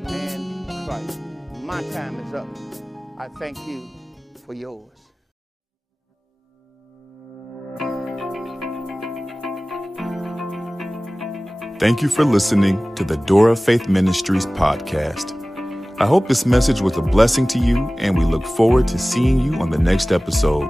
and Christ. My time is up. I thank you for yours. Thank you for listening to the Door of Faith Ministries podcast. I hope this message was a blessing to you, and we look forward to seeing you on the next episode.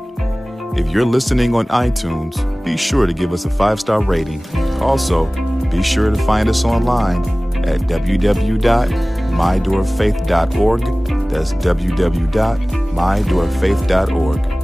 If you're listening on iTunes, be sure to give us a five star rating. Also, be sure to find us online at www.mydoorfaith.org. That's www.mydoorfaith.org.